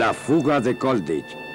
La fuga de Colditch.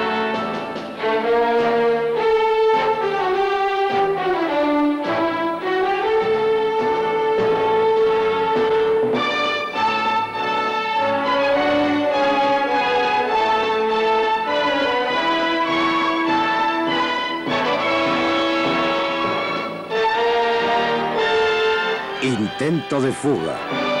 De fuga.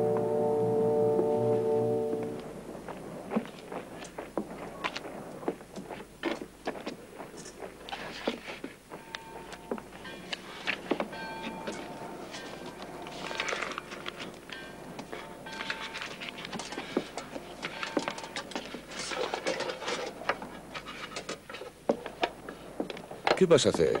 Vas a hacer?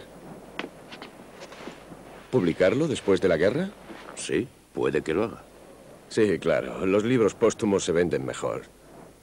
¿Publicarlo después de la guerra? Sí, puede que lo haga. Sí, claro. Los libros póstumos se venden mejor.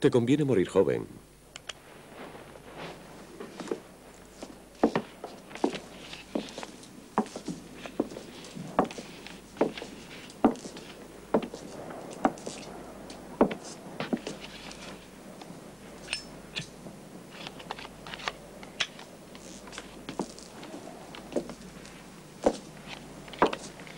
Te conviene morir joven.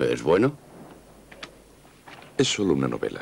¿Es bueno? Es solo una novela.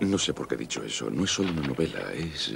No sé por qué he dicho eso. No es solo una novela, es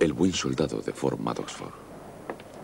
El buen soldado de Fort Maddoxford.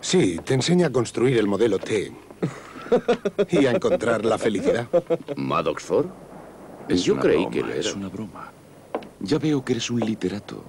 Sí, te enseña a construir el modelo T. y a encontrar la felicidad. ¿Maddoxford? Es Yo creí broma, que lo es era. una broma. Ya veo que eres un literato.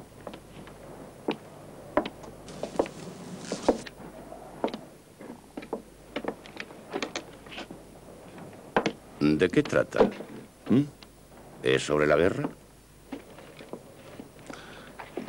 ¿De qué trata? ¿Mm? ¿Es sobre la guerra?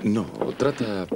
No, trata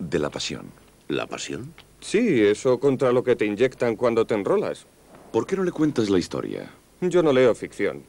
de la pasión. ¿La pasión? Sí, eso contra lo que te inyectan cuando te enrolas. ¿Por qué no le cuentas la historia? Yo no leo ficción.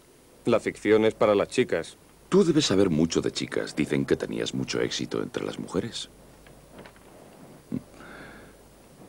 La ficción es para las chicas. Tú debes saber mucho de chicas. Dicen que tenías mucho éxito entre las mujeres.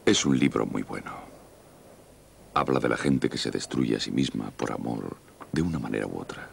Es un libro muy bueno. Habla de la gente que se destruye a sí misma por amor de una manera u otra.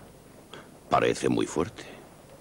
Parece muy fuerte.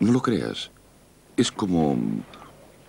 No lo creas. Es como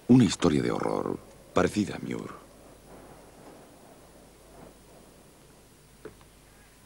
una historia de horror parecida a Muir.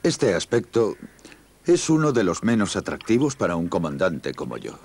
Este aspecto es uno de los menos atractivos para un comandante como yo.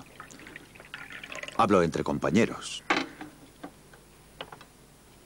Hablo entre compañeros.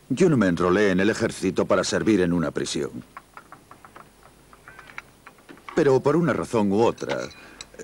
Yo no me enrolé en el ejército para servir en una prisión. Pero por una razón u otra,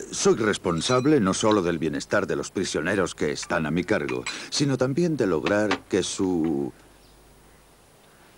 soy responsable no solo del bienestar de los prisioneros que están a mi cargo, sino también de lograr que su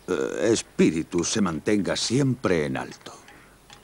eh, espíritu se mantenga siempre en alto.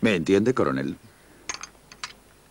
¿Me entiende, coronel?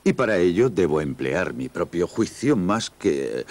Y para ello debo emplear mi propio juicio más que eh,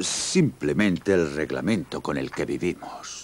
simplemente el reglamento con el que vivimos.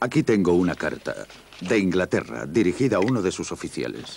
Aquí tengo una carta de Inglaterra dirigida a uno de sus oficiales.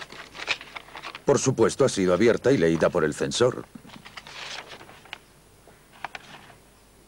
Por supuesto, ha sido abierta y leída por el censor.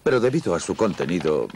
Pero debido a su contenido,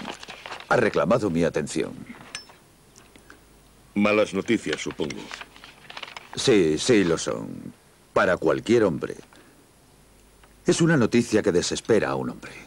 ha reclamado mi atención. Malas noticias, supongo. Sí, sí lo son. Para cualquier hombre. Es una noticia que desespera a un hombre.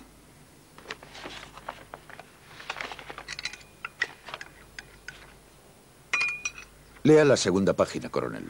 Lea la segunda página, coronel.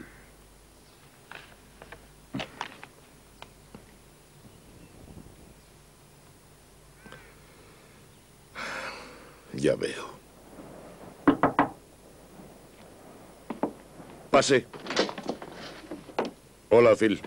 Ya veo. Pase. Hola, Phil.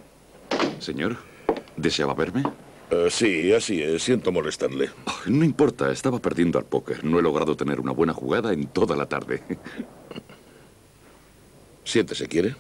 Señor, ¿deseaba verme? Eh, sí, así es. Siento molestarle. Oh, no importa, estaba perdiendo al póker. No he logrado tener una buena jugada en toda la tarde. Siéntese, ¿quiere?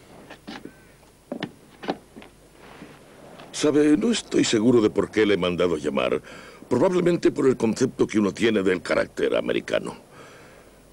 Sabe, no estoy seguro de por qué le he mandado llamar. Probablemente por el concepto que uno tiene del carácter americano.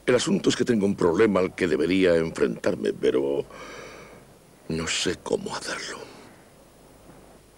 El asunto es que tengo un problema al que debería enfrentarme, pero no sé cómo hacerlo.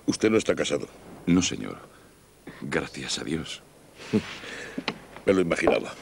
Usted no está casado. No, señor. Gracias a Dios. Me lo imaginaba.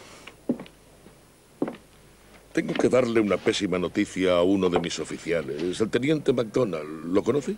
Tengo que darle una pésima noticia a uno de mis oficiales, el teniente MacDonald. ¿Lo conoce?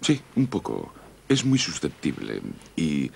Sí, un poco. Es muy susceptible y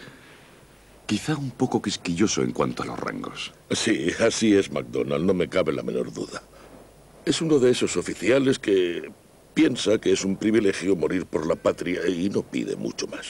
quizá un poco quisquilloso en cuanto a los rangos. Sí, así es MacDonald, no me cabe la menor duda. Es uno de esos oficiales que piensa que es un privilegio morir por la patria y no pide mucho más.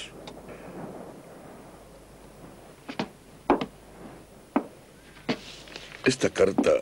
Esta carta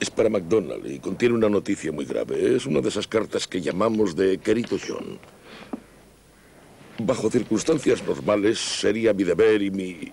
es para MacDonald y contiene una noticia muy grave. Es una de esas cartas que llamamos de querido John. Bajo circunstancias normales sería mi deber y mi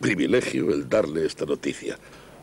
privilegio el darle esta noticia.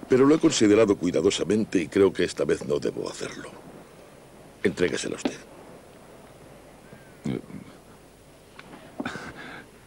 Pero lo he considerado cuidadosamente y creo que esta vez no debo hacerlo. Entrégasela a usted.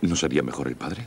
¿No sería mejor el padre?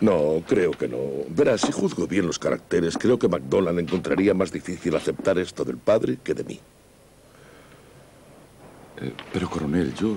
No, creo que no. Verás, si juzgo bien los caracteres, creo que MacDonald encontraría más difícil aceptar esto del padre que de mí. Eh, pero, coronel, yo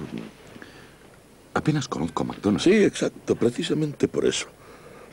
apenas conozco a MacDonald. Sí, exacto, precisamente por eso.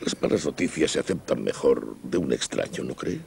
Las malas noticias se aceptan mejor de un extraño, ¿no cree?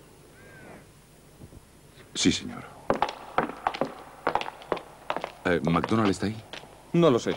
Sí, señor. Eh, ¿MacDonald está ahí? No lo sé.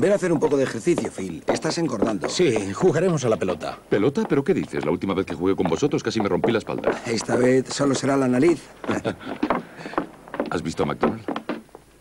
Ven a hacer un poco de ejercicio, Phil. Estás engordando. Sí, jugaremos a la pelota. ¿Pelota? ¿Pero qué dices? La última vez que jugué con vosotros casi me rompí la espalda. Esta vez solo será la nariz. ¿Has visto a MacDonald?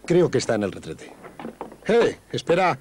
Creo que está en el retrete. ¡Eh! ¡Espera!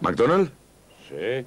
¿MacDonald? Sí.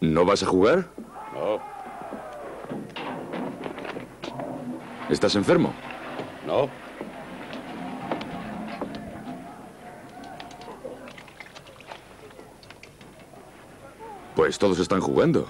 ¿No vas a jugar? No. ¿Estás enfermo? No. Pues todos están jugando.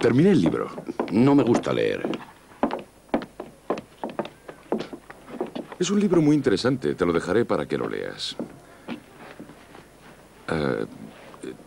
Terminé el libro. No me gusta leer. Es un libro muy interesante. Te lo dejaré para que lo leas. Eh,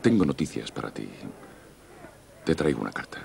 tengo noticias para ti. Te traigo una carta.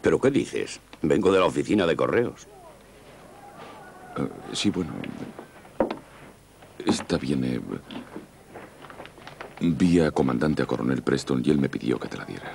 ¿Pero qué dices? Vengo de la oficina de correos. Eh, sí, bueno. Esta viene... Vi a comandante a coronel Preston y él me pidió que te la diera.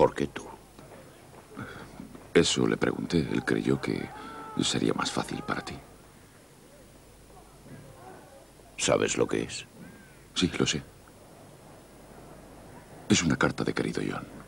¿Por qué tú? Eso le pregunté. Él creyó que sería más fácil para ti. ¿Sabes lo que es? Sí, lo sé. Es una carta de querido John.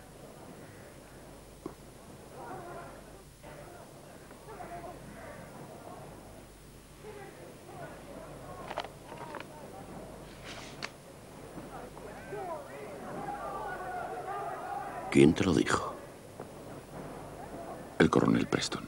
¿Quién te lo dijo? El coronel Preston.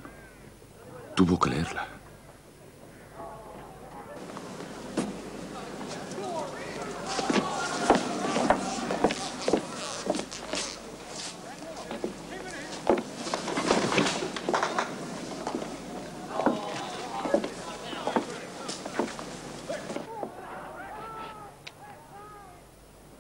Tuvo que leerla.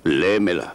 Léemela.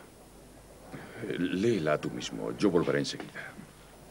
Léela tú mismo. Yo volveré enseguida.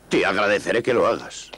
Te agradeceré que lo hagas.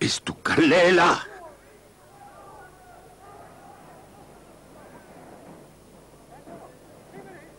Es tu carta. ¡Léela!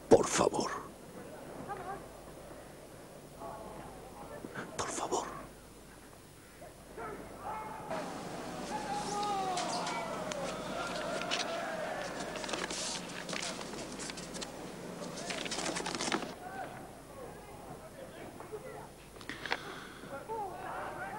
Por favor. Por favor.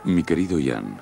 Mi querido Ian,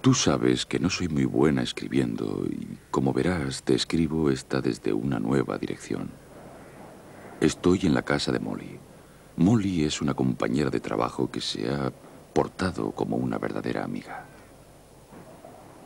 tú sabes que no soy muy buena escribiendo y, como verás, te escribo esta desde una nueva dirección. Estoy en la casa de Molly. Molly es una compañera de trabajo que se ha portado como una verdadera amiga.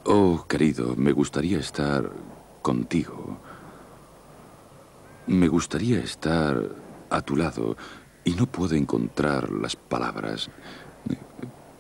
Oh, querido, me gustaría estar contigo. Me gustaría estar a tu lado y no puedo encontrar las palabras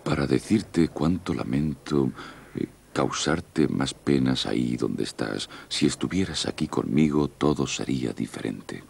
para decirte cuánto lamento eh, causarte más penas ahí donde estás. Si estuvieras aquí conmigo, todo sería diferente.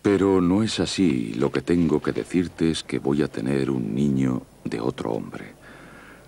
Pero no es así. Lo que tengo que decirte es que voy a tener un niño de otro hombre.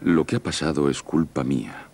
Lo que ha pasado es culpa mía.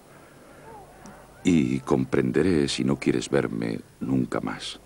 Y comprenderé si no quieres verme nunca más.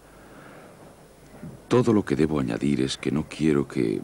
Todo lo que debo añadir es que no quiero que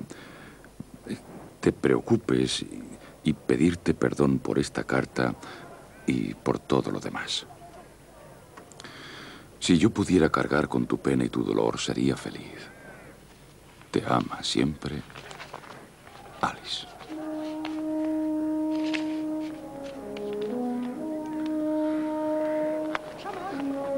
te preocupes y pedirte perdón por esta carta y por todo lo demás. Si yo pudiera cargar con tu pena y tu dolor, sería feliz. Te ama siempre, Alice.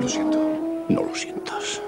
Lo siento. No lo sientas.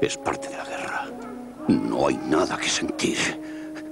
Es parte de la guerra. No hay nada que sentir.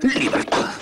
Libertad.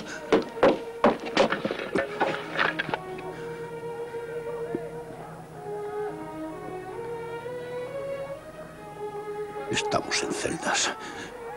Estamos en celdas.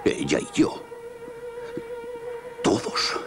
Ella y yo. Todos.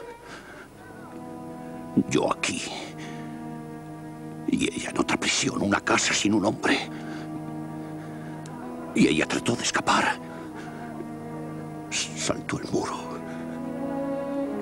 Yo aquí. Y ella en otra prisión, una casa sin un hombre. Y ella trató de escapar. Saltó el muro.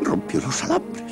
Rompió los alambres.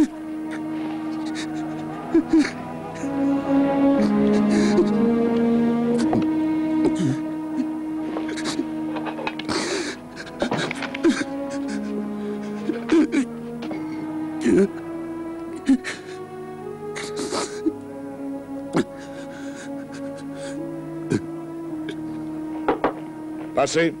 Pase.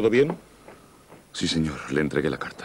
¿Todo bien? Sí, señor. Le entregué la carta.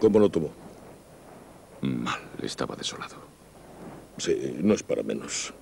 ¿Cómo lo tomó? Mal. Estaba desolado. Sí, no es para menos.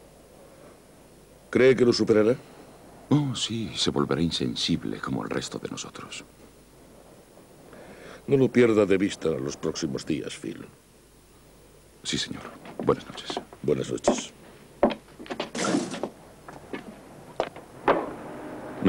¿Cree que lo superará? Oh, sí. Se volverá insensible como el resto de nosotros. No lo pierda de vista los próximos días, Phil. Sí, señor. Buenas noches. Buenas noches.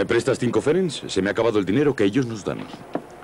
¿Me prestas cinco ferens? Se me ha acabado el dinero que ellos nos dan.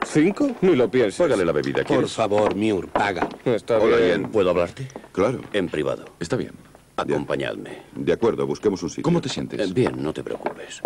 ¿Cinco? Ni lo pienses. Págale la bebida, Por ¿quieres? favor, Miur, paga. Está Hola, bien. Ian. ¿Puedo hablarte? Claro. En privado. Está bien. Acompañadme. De acuerdo, busquemos un sitio. ¿Cómo te sientes? Eh, Bien, no te preocupes.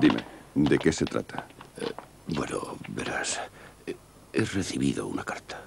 Dime, ¿de qué se trata? Bueno, verás. eh, He recibido una carta.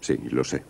Sí, lo sé.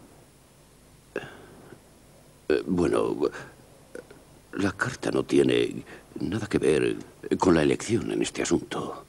Eh, Bueno, la carta no tiene nada que ver con la elección en este asunto.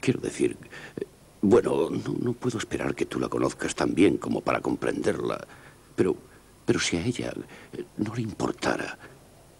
Quiero decir, eh, bueno, no, no puedo esperar que tú la conozcas tan bien como para comprenderla, pero, pero si a ella eh, no le importara,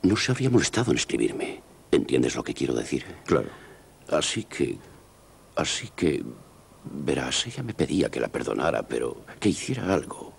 no se habría molestado en escribirme. ¿Entiendes lo que quiero decir? Claro. Así que, así que, verás, ella me pedía que la perdonara, pero que hiciera algo.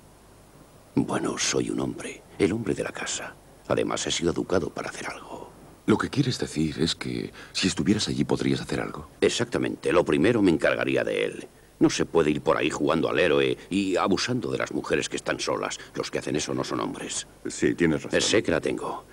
Bueno, soy un hombre, el hombre de la casa. Además, he sido educado para hacer algo. Lo que quieres decir es que si estuvieras allí podrías hacer algo. Exactamente, lo primero me encargaría de él. No se puede ir por ahí jugando al héroe y abusando de las mujeres que están solas. Los que hacen eso no son hombres. Sí, tienes razón. Sé que la tengo.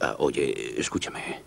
Ah, oye, escúchame.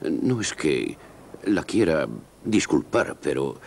No es que la quiera disculpar, pero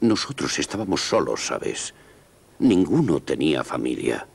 nosotros estábamos solos, ¿sabes? Ninguno tenía familia.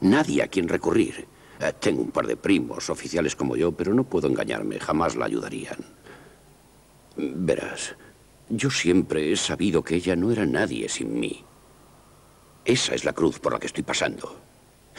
Nadie a quien recurrir. Eh, Tengo un par de primos, oficiales como yo, pero no puedo engañarme. Jamás la ayudarían. Verás, yo siempre he sabido que ella no era nadie sin mí. Esa es la cruz por la que estoy pasando.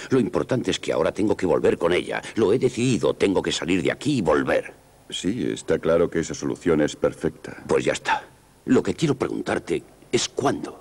Lo importante es que ahora tengo que volver con ella. Lo he decidido, tengo que salir de aquí y volver. Sí, está claro que esa solución es perfecta. Pues ya está. Lo que quiero preguntarte es cuándo.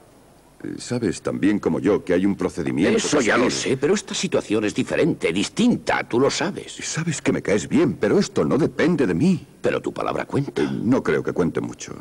Sabes tan bien como yo que hay un procedimiento... Eso ya lo sé, pero esta situación es diferente, distinta, tú lo sabes. Sabes que me caes bien, pero esto no depende de mí. Pero tu palabra cuenta. Eh, No creo que cuente mucho.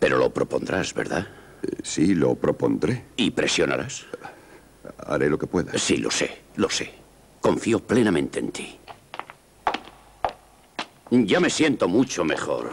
Pero lo propondrás, ¿verdad? Eh, Sí, lo propondré. ¿Y presionarás? Haré lo que pueda. Sí, lo sé, lo sé. Confío plenamente en ti. Ya me siento mucho mejor.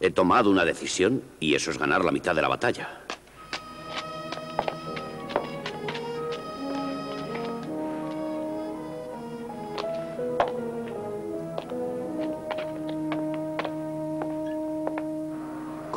He tomado una decisión y eso es ganar la mitad de la batalla.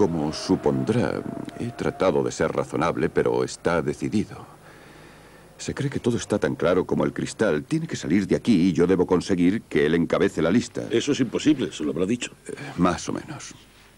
Como supondrá, he tratado de ser razonable, pero está decidido. Se cree que todo está tan claro como el cristal. Tiene que salir de aquí y yo debo conseguir que él encabece la lista. Eso es imposible, se lo habrá dicho. Más o menos.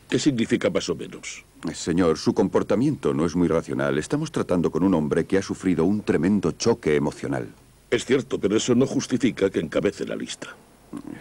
¿Qué significa más o menos? Señor, su comportamiento no es muy racional. Estamos tratando con un hombre que ha sufrido un tremendo choque emocional. Es cierto, pero eso no justifica que encabece la lista.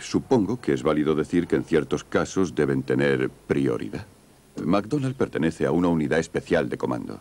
Supongo que es válido decir que en ciertos casos deben tener prioridad. McDonald pertenece a una unidad especial de comando.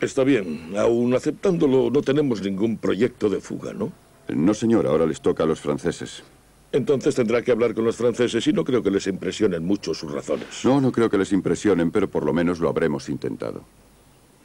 Está bien, aún aceptándolo, no tenemos ningún proyecto de fuga, ¿no? No, señor, ahora les toca a los franceses. Entonces tendrá que hablar con los franceses y no creo que les impresionen mucho sus razones. No, no creo que les impresionen, pero por lo menos lo habremos intentado.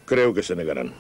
Creo que se negarán.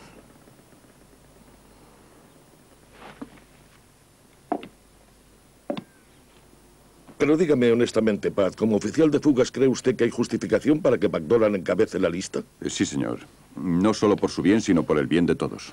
Pero dígame honestamente, Pat, como oficial de fugas, ¿cree usted que hay justificación para que McDonald encabece la lista? Eh, Sí, señor. No solo por su bien, sino por el bien de todos.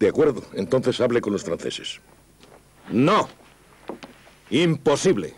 De acuerdo, entonces hable con los franceses. No. Imposible.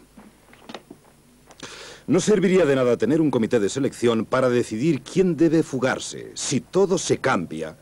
No serviría de nada tener un comité de selección para decidir quién debe fugarse si todo se cambia,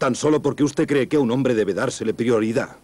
tan solo porque usted cree que a un hombre debe dársele prioridad.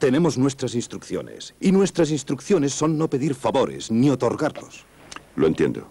Tenemos nuestras instrucciones, y nuestras instrucciones son no pedir favores ni otorgarlos. Lo entiendo.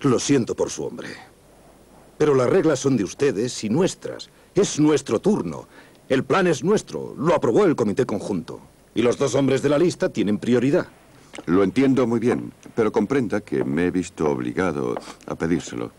Lo siento por su hombre. Pero las reglas son de ustedes y nuestras. Es nuestro turno. El plan es nuestro. Lo aprobó el comité conjunto. Y los dos hombres de la lista tienen prioridad. Lo entiendo muy bien, pero comprenda que me he visto obligado a pedírselo.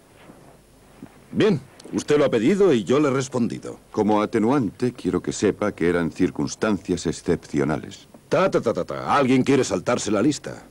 Bien, usted lo ha pedido y yo le he respondido. Como atenuante, quiero que sepa que eran circunstancias excepcionales. Ta, ta, ta, ta, ta. Alguien quiere saltarse la lista.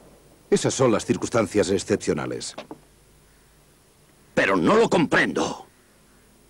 Esas son las circunstancias excepcionales. Pero no lo comprendo.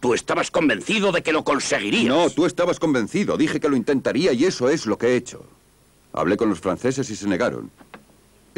Tú estabas convencido de que lo conseguirías. No, tú estabas convencido. Dije que lo intentaría y eso es lo que he hecho. Hablé con los franceses y se negaron.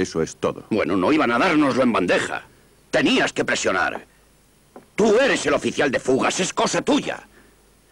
Eso es todo. Bueno, no iban a dárnoslo en bandeja. Tenías que presionar. Tú eres el oficial de fugas, es cosa tuya.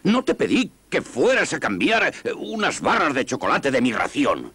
No te pedí que fueras a cambiar eh, unas barras de chocolate de mi ración.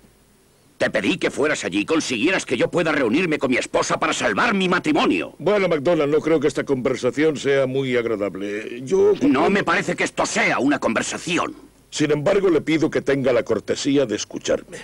Te pedí que fueras allí y consiguieras que yo pueda reunirme con mi esposa para salvar mi matrimonio. Bueno, McDonald, no creo que esta conversación sea muy agradable. Yo... No me parece que esto sea una conversación. Sin embargo, le pido que tenga la cortesía de escucharme.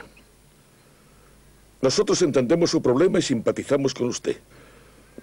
Nosotros entendemos su problema y simpatizamos con usted.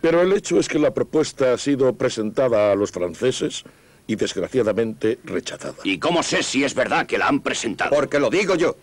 Pero el hecho es que la propuesta ha sido presentada a los franceses y desgraciadamente rechazada. ¿Y cómo sé si es verdad que la han presentado? Porque lo digo yo.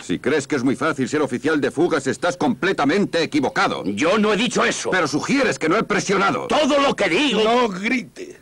Si crees que es muy fácil ser oficial de fugas, estás completamente equivocado. Yo no he dicho eso. Pero sugieres que no he presionado. Todo lo que digo... No grite.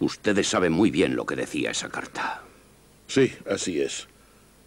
Ustedes saben muy bien lo que decía esa carta. Sí, así es.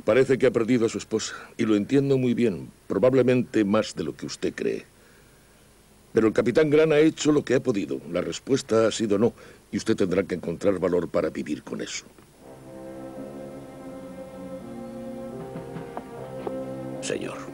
Parece que ha perdido a su esposa, y lo entiendo muy bien, probablemente más de lo que usted cree. Pero el capitán Gran ha hecho lo que ha podido. La respuesta ha sido no, y usted tendrá que encontrar valor para vivir con eso. Señor.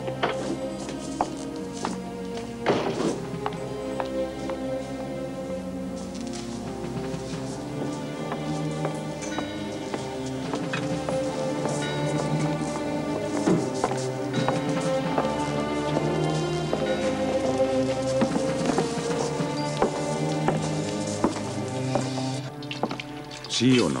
¿Sí o no?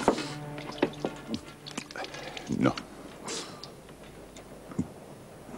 No.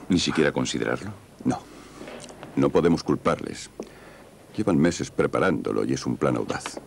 ¿Ni siquiera considerarlo? No. No podemos culparles. Llevan meses preparándolo y es un plan audaz.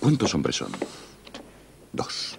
¿Cuántos hombres son? Dos.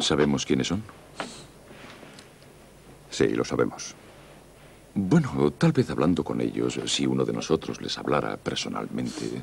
¿Sabemos quiénes son? Sí, lo sabemos. Bueno, tal vez hablando con ellos, si uno de nosotros les hablara personalmente.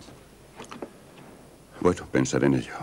Bueno, pensaré en ello.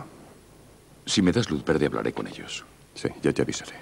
Si me das luz verde, hablaré con ellos. Sí, ya te avisaré.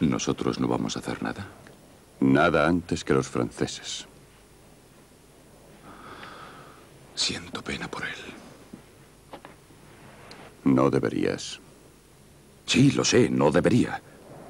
¿Nosotros no vamos a hacer nada? Nada antes que los franceses. Siento pena por él. No deberías. Sí, lo sé, no debería.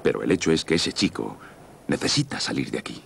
Pero el hecho es que ese chico necesita salir de aquí.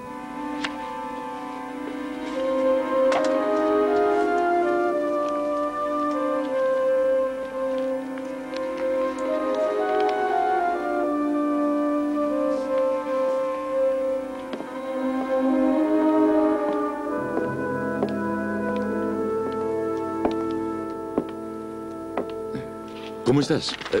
¿Cómo estás? Eh,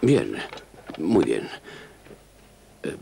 bien, muy bien. Eh,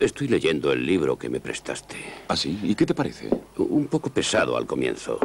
estoy leyendo el libro que me prestaste. ¿Ah, sí? ¿Y qué te parece? Un poco pesado al comienzo.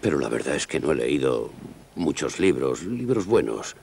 Pero la verdad es que no he leído muchos libros, libros buenos.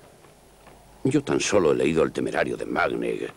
Yo tan solo he leído El temerario de Magne,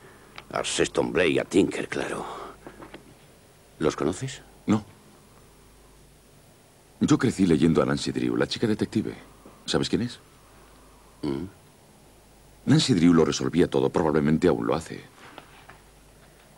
a Sexton Blake y a Tinker, claro. ¿Los conoces? No. Yo crecí leyendo a Nancy Drew, la chica detective. ¿Sabes quién es? Mm. Nancy Drew lo resolvía todo, probablemente aún lo hace.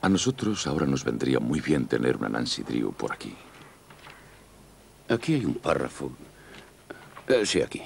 A nosotros ahora nos vendría muy bien tener una Nancy Drew por aquí. Aquí hay un párrafo. Eh, sí, aquí.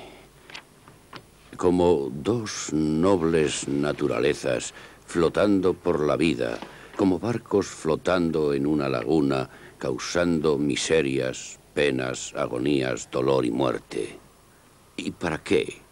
Como dos nobles naturalezas flotando por la vida, como barcos flotando en una laguna, causando miserias, penas, agonías, dolor y muerte. ¿Y para qué?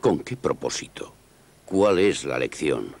¿Con qué propósito? ¿Cuál es la lección?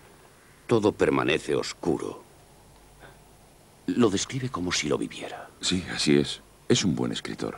Todo permanece oscuro. Lo describe como si lo viviera. Sí, así es. Es un buen escritor.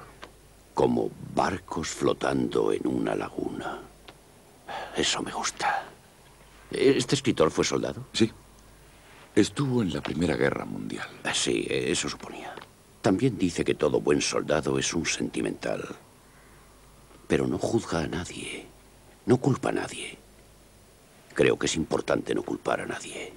Como barcos flotando en una laguna. Eso me gusta. ¿Este escritor fue soldado? Sí. Estuvo en la Primera Guerra Mundial. Sí, eso suponía. También dice que todo buen soldado es un sentimental. Pero no juzga a nadie. No culpa a nadie. Creo que es importante no culpar a nadie.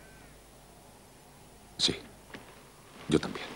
Sí. Yo también.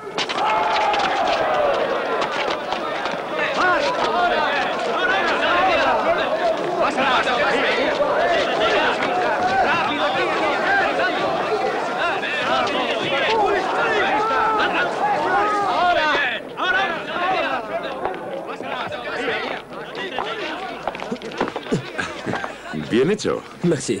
Bien hecho. Merci.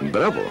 Bravo.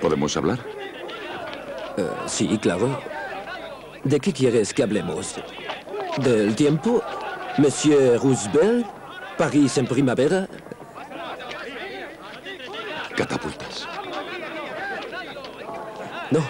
¿Podemos hablar? Eh, sí, claro. ¿De qué quieres que hablemos? ¿Del tiempo? ¿Monsieur Roosevelt? ¿París en primavera? Catapultas. No.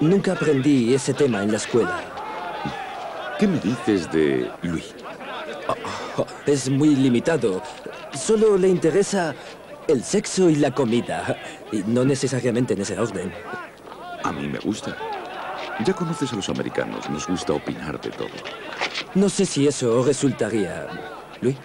Nunca aprendí ese tema en la escuela. ¿Qué me dices de Louis? Oh, es muy limitado. Solo le interesa el sexo y la comida. Y no necesariamente en ese orden. A mí me gusta. Ya conoces a los americanos. Nos gusta opinar de todo. No sé si eso resultaría... Louis.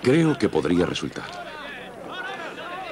Creo que podría resultar.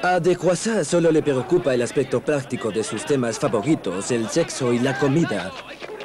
A De Croissant solo le preocupa el aspecto práctico de sus temas favoritos, el sexo y la comida.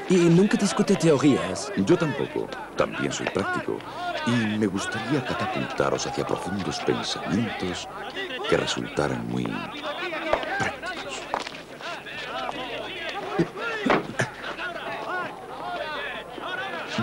Y nunca discute teorías. Yo tampoco. También soy práctico. Y me gustaría catapultaros hacia profundos pensamientos que resultaran muy prácticos.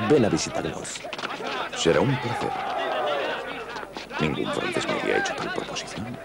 Ven a visitarnos. Será un placer. Ningún francés me había hecho tal proposición.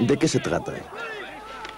¿De qué se trata?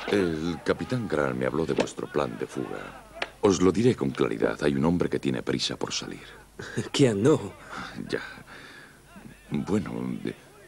El capitán Grant me habló de vuestro plan de fuga. Os lo diré con claridad. Hay un hombre que tiene prisa por salir. ¿Quién no? Ya. Bueno,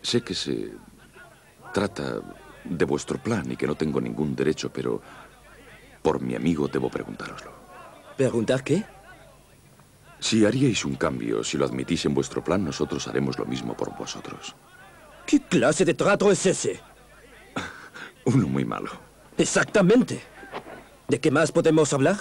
sé que se trata de vuestro plan y que no tengo ningún derecho, pero por mi amigo debo preguntároslo. ¿Preguntar qué? Si haríais un cambio, si lo admitís en vuestro plan, nosotros haremos lo mismo por vosotros. ¿Qué clase de trato es ese? Uno muy malo. Exactamente. ¿De qué más podemos hablar?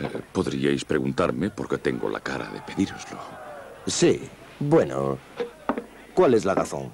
Eh, podríais preguntarme por qué tengo la cara de pedíroslo. Sí. Bueno, ¿cuál es la razón?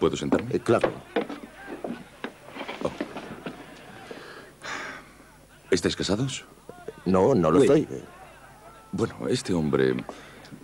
¿Puedo sentarme? Eh, claro. Oh. ¿Estáis casados? No, no lo estoy. Bueno, este hombre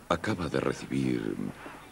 acaba de recibir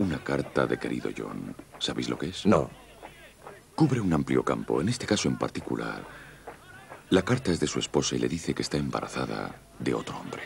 una carta de querido John. ¿Sabéis lo que es? No. Cubre un amplio campo. En este caso en particular, la carta es de su esposa y le dice que está embarazada de otro hombre.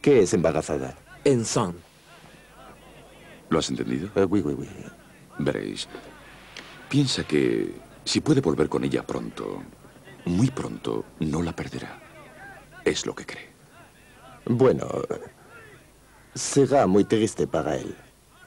¿Qué es embarazada? En San. ¿Lo has entendido? Eh, oui, oui, oui. Veréis, piensa que si puede volver con ella pronto, muy pronto, no la perderá. Es lo que cree. Bueno, será muy triste para él.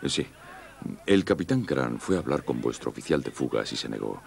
Sí. El capitán Grant fue a hablar con vuestro oficial de fugas y se negó.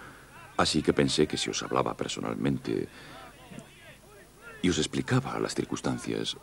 Así que pensé que si os hablaba personalmente y os explicaba las circunstancias,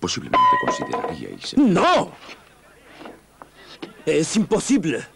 posiblemente consideraríais... ¡No! Es imposible.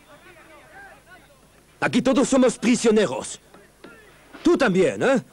Aquí todos somos prisioneros. Tú también, ¿eh?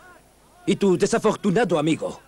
Y tu desafortunado amigo.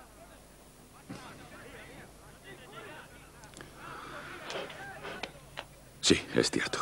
Sí, es cierto.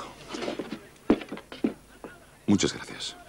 Muchas gracias.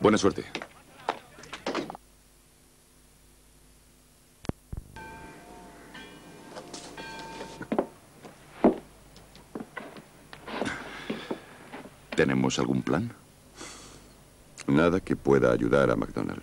Buena suerte. ¿Tenemos algún plan? Nada que pueda ayudar a MacDonald.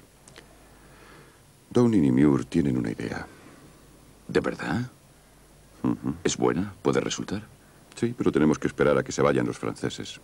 Downing y Muir tienen una idea. ¿De verdad? ¿Es buena? ¿Puede resultar? Sí, pero tenemos que esperar a que se vayan los franceses.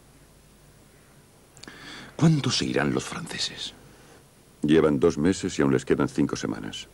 ¿Cuándo se irán los franceses? Llevan dos meses y aún les quedan cinco semanas.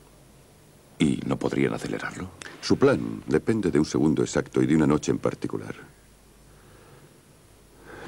¿Y no podrían acelerarlo? Su plan depende de un segundo exacto y de una noche en particular.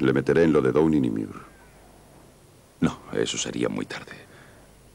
Le meteré en lo de Downing y Muir. No, eso sería muy tarde.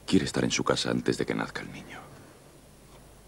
Quiere estar en su casa antes de que nazca el niño.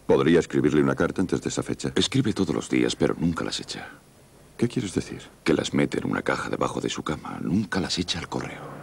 ¿Podría escribirle una carta antes de esa fecha? Escribe todos los días, pero nunca las echa. ¿Qué quieres decir? Que las mete en una caja debajo de su cama. Nunca las echa al correo.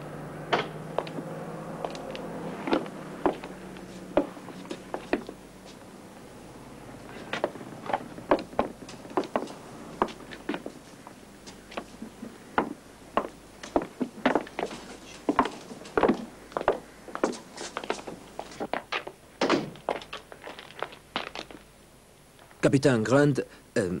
Capitán Grant, eh,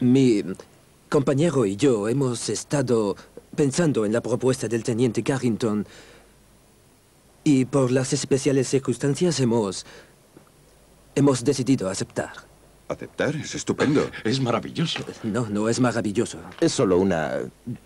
mi compañero y yo hemos estado pensando en la propuesta del teniente Carrington y por las especiales circunstancias hemos... hemos decidido aceptar. ¿Aceptar? Es estupendo. Es maravilloso. No, no es maravilloso. Es solo una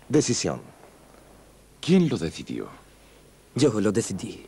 decisión. ¿Quién lo decidió? Yo lo decidí.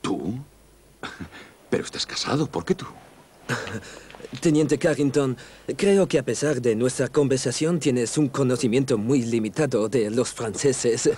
¿Tú? Pero estás casado. ¿Por qué tú? Teniente Carrington, creo que a pesar de nuestra conversación tienes un conocimiento muy limitado de los franceses.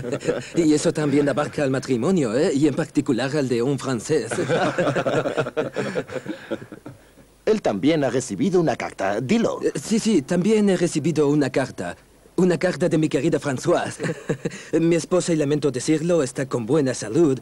y eso también abarca el matrimonio, ¿eh? Y en particular al de un francés. Él también ha recibido una carta. Dilo. Sí, sí, también he recibido una carta. Una carta de mi querida Françoise. mi esposa, y lamento decirlo, está con buena salud,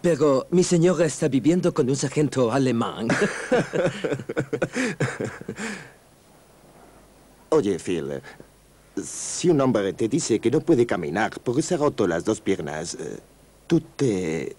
pero mi señora está viviendo con un sargento alemán. Oye, Phil, si un hombre te dice que no puede caminar porque se ha roto las dos piernas, eh, tú te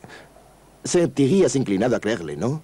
sentirías inclinado a creerle, ¿no?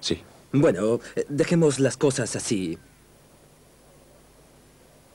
Sí. Bueno, eh, dejemos las cosas así.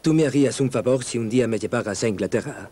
Tú me harías un favor si un día me llevaras a Inglaterra.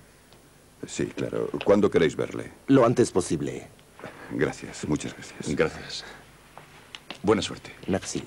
Sí, claro. ¿Cuándo queréis verle? Lo antes posible. Gracias, muchas gracias. Gracias. Buena suerte. Merci.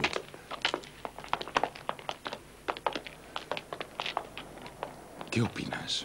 ¿Qué opinas?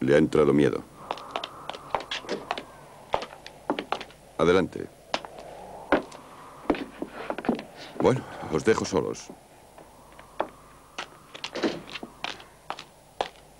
Le ha entrado miedo. Adelante. Bueno, os dejo solos.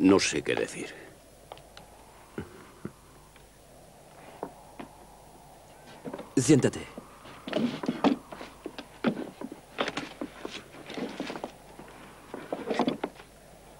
No sé qué decir. Siéntate.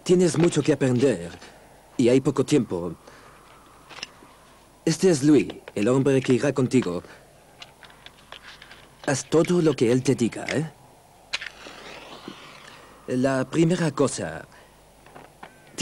Tienes mucho que aprender y hay poco tiempo. Este es Louis, el hombre que irá contigo. Haz todo lo que él te diga, ¿eh? La primera cosa...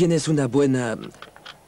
¿Tienes una buena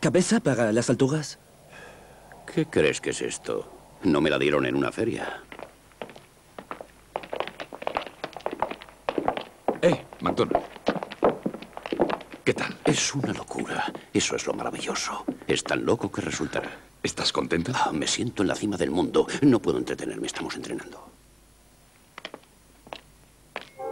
cabeza para las alturas? ¿Qué crees que es esto? No me la dieron en una feria. Eh, McDonald. ¿Qué tal? Es una locura. Eso es lo maravilloso. Es tan loco que resultará. ¿Estás contento? Ah, me siento en la cima del mundo. No puedo entretenerme. Estamos entrenando.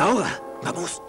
Ahora, vamos.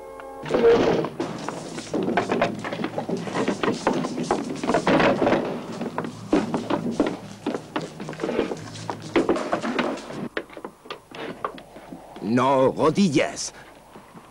No, rodillas.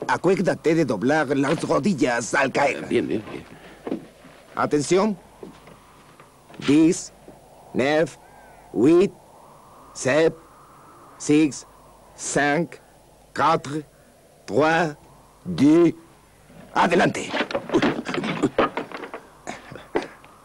Acuérdate de doblar las rodillas al caer. Bien, bien, bien. Atención. 10, 9, 8, 7, 6, 5, 4, 3, 2. Adelante.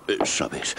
Eh, Sabes,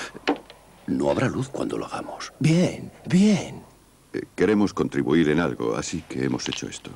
no habrá luz cuando lo hagamos. Bien, bien. Eh, queremos contribuir en algo, así que hemos hecho esto.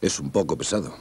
Es un poco pesado.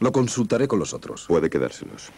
Lo consultaré con los otros. Puede quedárselos.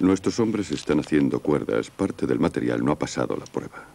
Nuestros hombres están haciendo cuerdas. Parte del material no ha pasado la prueba.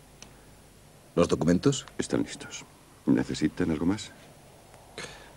¿Los documentos? Están listos. ¿Necesitan algo más?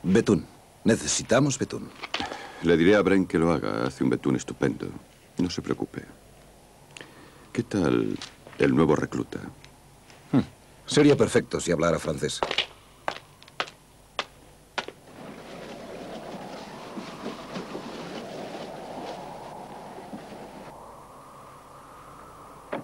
Betún. Necesitamos betún. Le diré a Bren que lo haga. Hace un betún estupendo. No se preocupe. ¿Qué tal el nuevo recluta? Sería perfecto si hablara francés.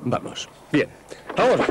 Vamos. Bien. Ahora.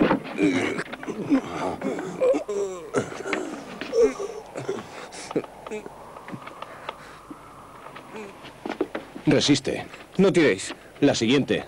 Resiste. No tiréis. La siguiente.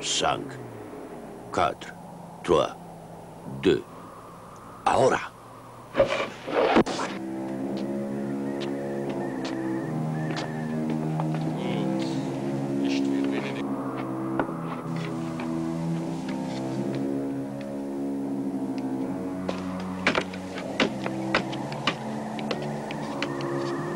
Cinq, quatre, trois, deux. Ahora.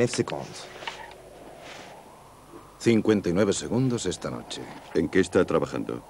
9 seconds. 59 segundos esta noche. ¿En qué está trabajando?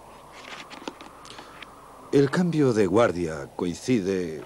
El cambio de guardia coincide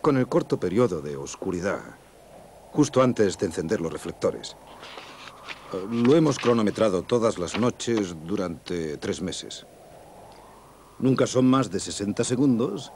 con el corto periodo de oscuridad, justo antes de encender los reflectores. Lo hemos cronometrado todas las noches durante tres meses. Nunca son más de 60 segundos,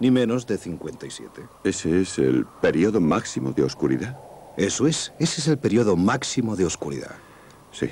ni menos de 57. ¿Ese es el periodo máximo de oscuridad? Eso es, ese es el periodo máximo de oscuridad. Sí.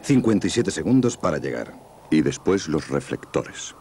57 segundos para llegar. Y después los reflectores.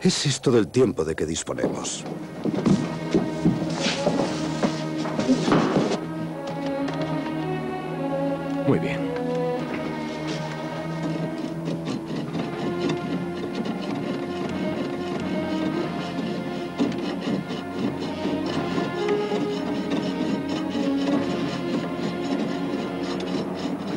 Ese es todo el tiempo de que disponemos. Muy bien.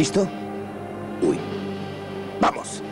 ¿Listo? Uy, Vamos.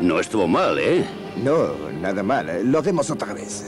no estuvo mal, ¿eh? No, nada mal. Lo haremos otra vez.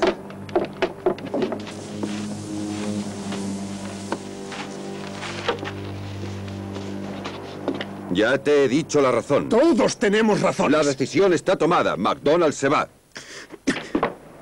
Ya Ya te he dicho la razón. Todos tenemos razón. La decisión está tomada. McDonald se va.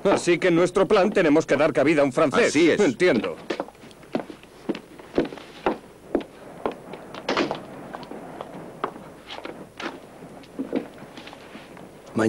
Así que en nuestro plan tenemos que dar cabida a un francés. Así es. Entiendo.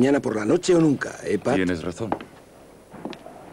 Mañana por la noche o nunca, ¿eh, Pat? Tienes razón.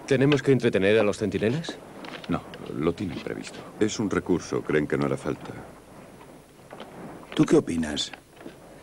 ¿Tenemos que entretener a los centinelas? No, lo tienen previsto. Es un recurso. Creen que no hará falta. ¿Tú qué opinas?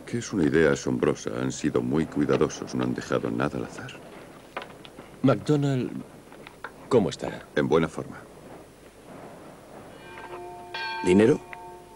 Que es una idea asombrosa. Han sido muy cuidadosos. No han dejado nada al azar. McDonald, ¿cómo está? En buena forma. ¿Dinero?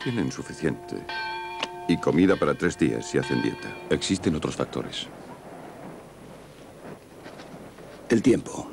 Tienen suficiente. Y comida para tres días si hacen dieta. Existen otros factores. El tiempo.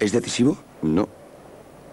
¿Es decisivo? No.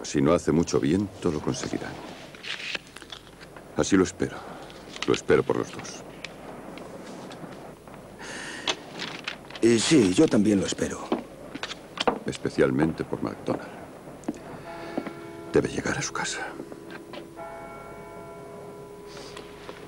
Si no hace mucho viento, lo conseguirán. Así lo espero. Lo espero por los dos. Eh, sí, yo también lo espero. Especialmente por McDonald. Debe llegar a su casa.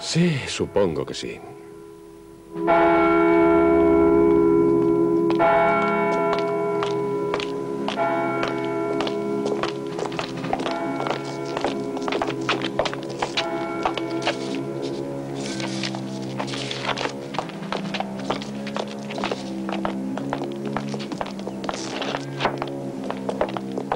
Sí, supongo que sí.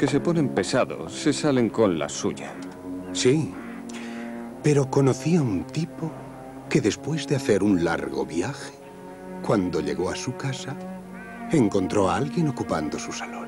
Que se ponen pesados se salen con la suya. Sí, pero conocí a un tipo que después de hacer un largo viaje, cuando llegó a su casa, encontró a alguien ocupando su salón.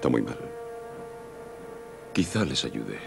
Está muy mal. Quizá les ayude.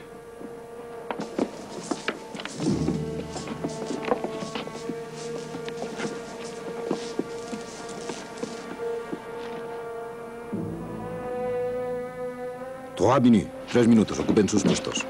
Trois minutes. Tres minutos. Ocupen sus puestos.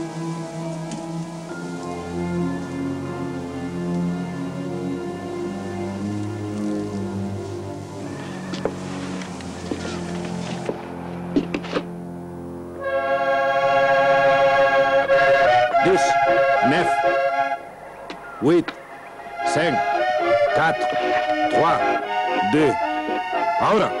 Ahora.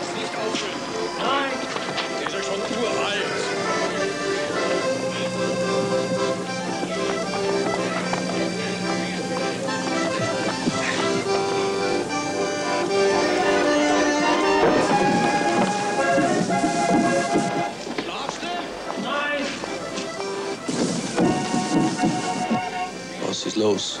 Los?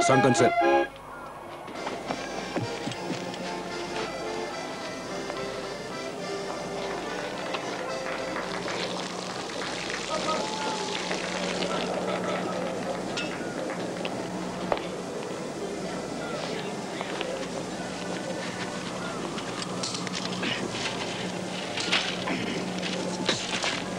Sáncanse.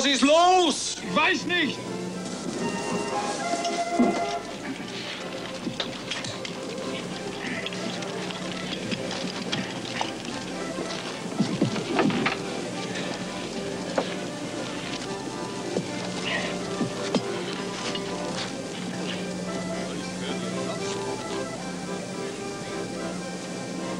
Was ist los? Ich weiß nicht.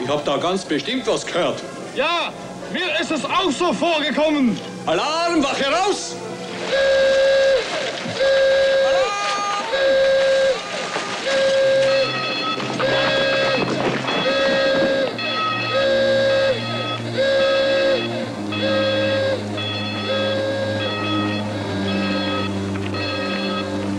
Ich hab da ganz bestimmt was gehört. Ja, mir ist es auch so vorgekommen. Alarm, wach heraus!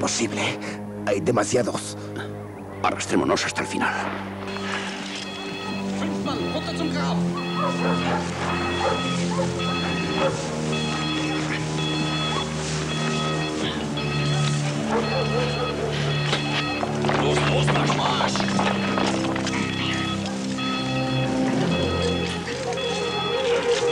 Imposible. Hay demasiados. Arrastrémonos hasta el final.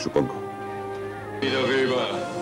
Supongo. Rüber.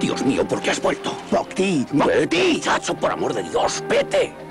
Dios mío, ¿por qué has vuelto? Mocti, Mocti. Chacho, por amor de Dios, vete.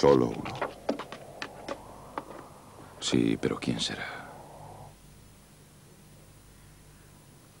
Solo uno. Sí, pero ¿quién será?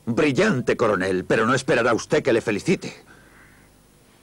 Brillante, coronel, pero no esperará usted que le felicite.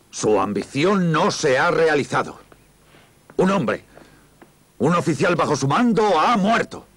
Su ambición no se ha realizado. Un hombre, un oficial bajo su mando, ha muerto.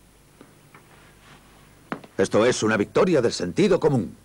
Esto es una victoria del sentido común.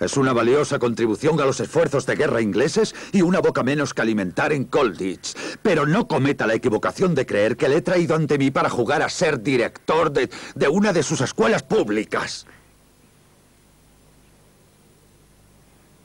Es una valiosa contribución a los esfuerzos de guerra ingleses y una boca menos que alimentar en Colditch. Pero no cometa la equivocación de creer que le he traído ante mí para jugar a ser director de, de una de sus escuelas públicas.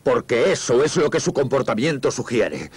Porque eso es lo que su comportamiento sugiere.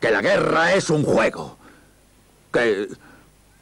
Que la guerra es un juego. Que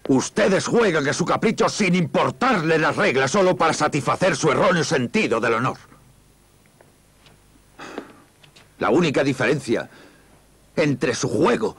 ustedes juegan a su capricho sin importarle las reglas solo para satisfacer su erróneo sentido del honor. La única diferencia entre su juego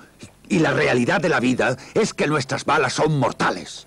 y la realidad de la vida es que nuestras balas son mortales.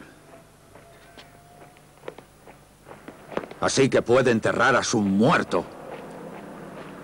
Así que puede enterrar a su muerto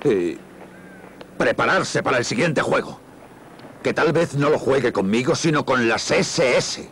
y prepararse para el siguiente juego. Que tal vez no lo juegue conmigo, sino con las SS.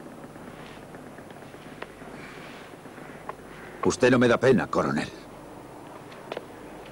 Usted no me da pena, coronel.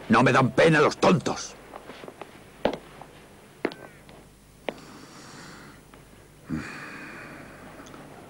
No me dan pena los tontos.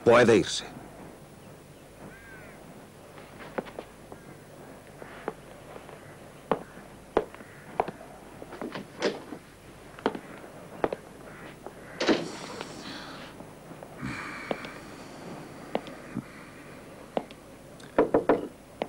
Puede irse.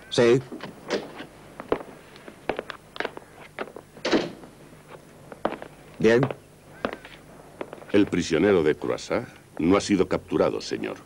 Sí. Bien. El prisionero de Croissant no ha sido capturado, señor.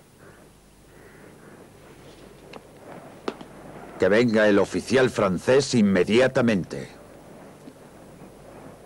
Que venga el oficial francés inmediatamente.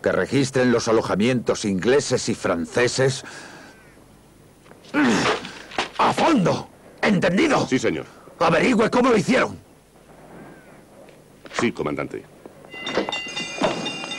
Que registren los alojamientos ingleses y franceses. ¡A fondo! ¿Entendido? Sí, señor. Averigüe cómo lo hicieron. Sí, comandante.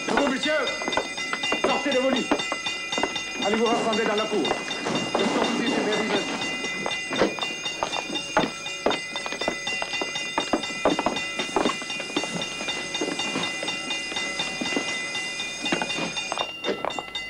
Debout, messieurs Sortez de vos lits Allez vous rassembler dans la cour.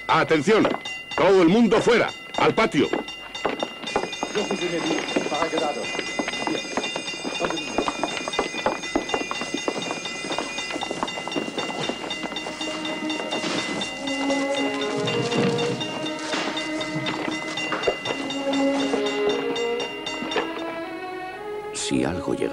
¡Atención! ¡Todo el mundo fuera! ¡Al patio!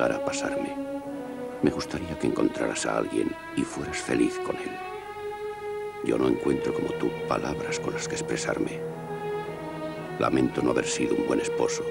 A pasarme, me gustaría que encontraras a alguien y fueras feliz con él. Yo no encuentro como tú palabras con las que expresarme. Lamento no haber sido un buen esposo,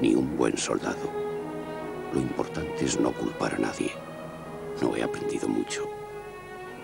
ni un buen soldado. Lo importante es no culpar a nadie. No he aprendido mucho,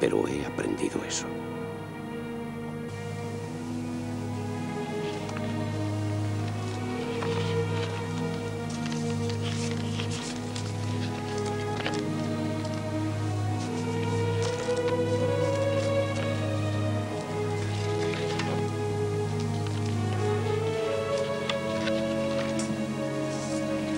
pero he aprendido eso.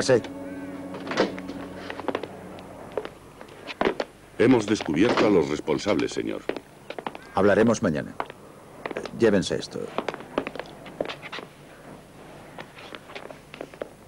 Pase. Hemos descubierto a los responsables, señor. Hablaremos mañana. Llévense esto.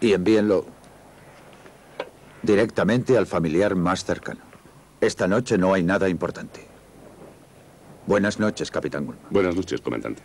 Y envíenlo directamente al familiar más cercano. Esta noche no hay nada importante. Buenas noches, Capitán Gulman. Buenas noches, comandante.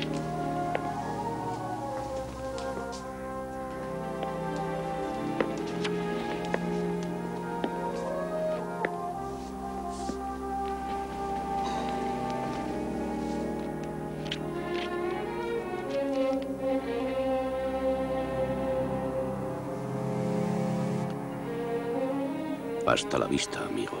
Hasta la vista, amigo.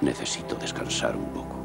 Necesito descansar un poco.